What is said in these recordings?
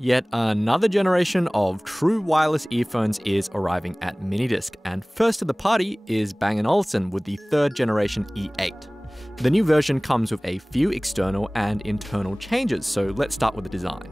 Yet another generation of true wireless earphones is arriving at Minidisc, and first to the party is Bang & Olufsen with the third generation E8. The new version comes with a few external and internal changes, so let's start with the design.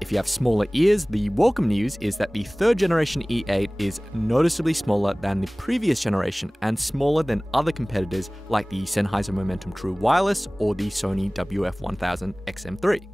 If you have smaller ears, the welcome news is that the third generation E8 is noticeably smaller than the previous generation and smaller than other competitors like the Sennheiser Momentum True Wireless or the Sony WF-1000 XM3.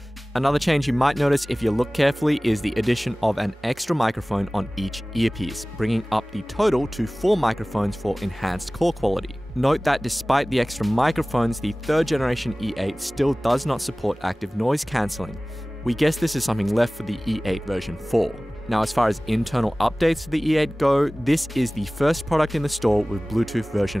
Another change you might notice if you look carefully is the addition of an extra microphone on each earpiece, bringing up the total to four microphones for enhanced call quality. Note that despite the extra microphones, the third generation E8 still does not support active noise cancelling. We guess this is something left for the E8 version 4. Now, as far as internal updates to the E8 go, this is the first product in the store with Bluetooth version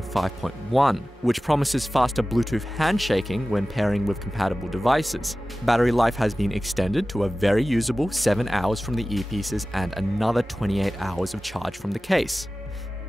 5.1, which promises faster Bluetooth handshaking when pairing with compatible devices. Battery life has been extended to a very usable 7 hours from the earpieces and another 28 hours of charge from the case.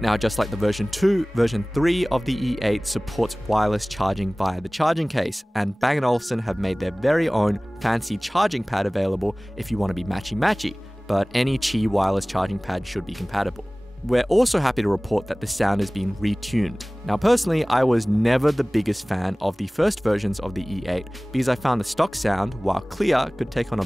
Now, just like the version 2, version 3 of the E8 supports wireless charging via the charging case, and Bang & Olufsen have made their very own fancy charging pad available if you want to be matchy-matchy, but any Qi wireless charging pad should be compatible. We're also happy to report that the sound has been retuned. Now personally, I was never the biggest fan of the first versions of the E8 because I found the stock sound, while clear, could take on a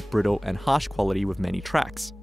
brittle and harsh quality with many tracks.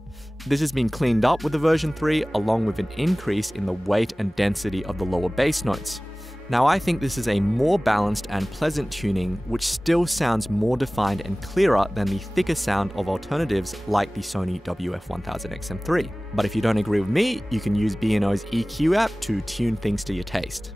This has been cleaned up with the version 3 along with an increase in the weight and density of the lower bass notes. Now I think this is a more balanced and pleasant tuning which still sounds more defined and clearer than the thicker sound of alternatives like the Sony WF-1000 XM3. But if you don't agree with me, you can use B&O's EQ app to tune things to your taste.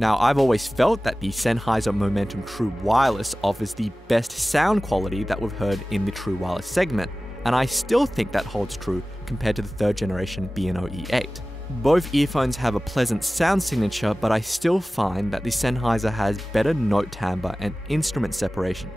Now, I've always felt that the Sennheiser Momentum True Wireless offers the best sound quality that we've heard in the True Wireless segment, and I still think that holds true compared to the third generation B&O E8. Both earphones have a pleasant sound signature, but I still find that the Sennheiser has better note timbre and instrument separation.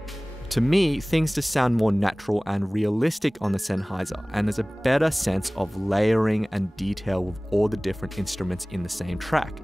To me, things just sound more natural and realistic on the Sennheiser, and there's a better sense of layering and detail with all the different instruments in the same track.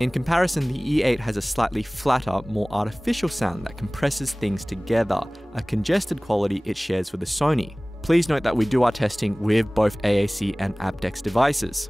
In comparison, the E8 has a slightly flatter, more artificial sound that compresses things together, a congested quality it shares with the Sony. Please note that we do our testing with both AAC and aptX devices.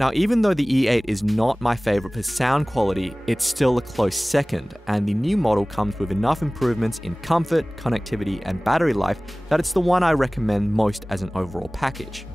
Now, even though the E8 is not my favorite for sound quality, it's still a close second, and the new model comes with enough improvements in comfort, connectivity, and battery life that it's the one I recommend most as an overall package.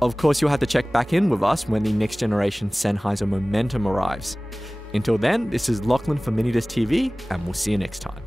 Of course, you'll have to check back in with us when the next generation Sennheiser Momentum arrives. Until then, this is Lachlan for Minidisc TV, and we'll see you next time.